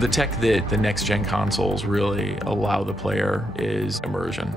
The tech that the next gen consoles really allow the player is immersion,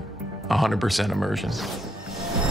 100% immersion.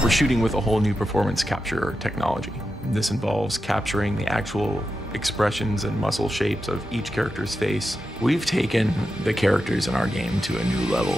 We're shooting with a whole new performance capture technology. This involves capturing the actual expressions and muscle shapes of each character's face. We've taken the characters in our game to a new level.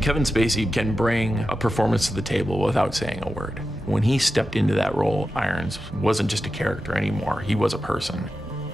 Kevin Spacey can bring a performance to the table without saying a word. When he stepped into that role, Irons wasn't just a character anymore, he was a person.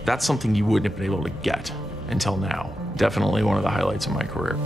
That's something you wouldn't have been able to get until now. Definitely one of the highlights of my career.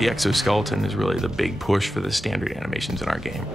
The exoskeleton is really the big push for the standard animations in our game.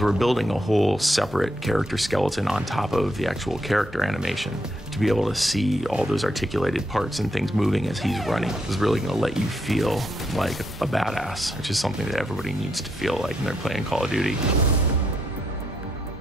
We're building a whole separate character skeleton on top of the actual character animation to be able to see all those articulated parts and things moving as he's running is really going to let you feel like a badass, which is something that everybody needs to feel like when they're playing Call of Duty.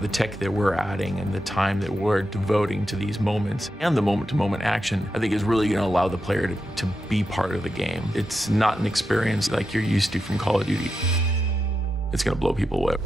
The tech that we're adding and the time that we're devoting to these moments and the moment to moment action, I think is really going to allow the player to, to be part of the game. It's not an experience like you're used to from Call of Duty. It's going to blow people away.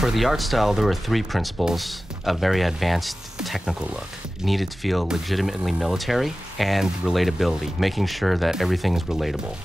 For the art style, there were three principles a very advanced technical look. It needed to feel legitimately military and relatability, making sure that everything is relatable.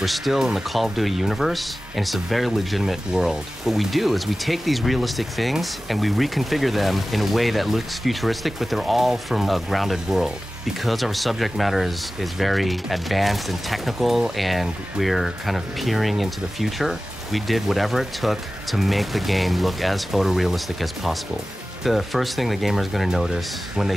We're still in the Call of Duty universe, and it's a very legitimate world. What we do is we take these realistic things and we reconfigure them in a way that looks futuristic, but they're all from a grounded world. Because our subject matter is, is very advanced and technical, and we're kind of peering into the future, we did whatever it took to make the game look as photorealistic as possible. The first thing the gamer is going to notice when they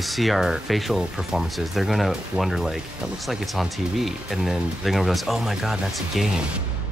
see our facial performances, they're going to wonder like, that looks like it's on TV. And then they're going to realize, oh my God, that's a game.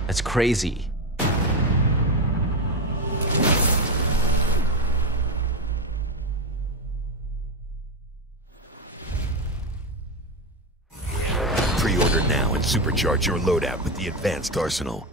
That's crazy. Pre-order now and supercharge your loadout with the Advanced Arsenal.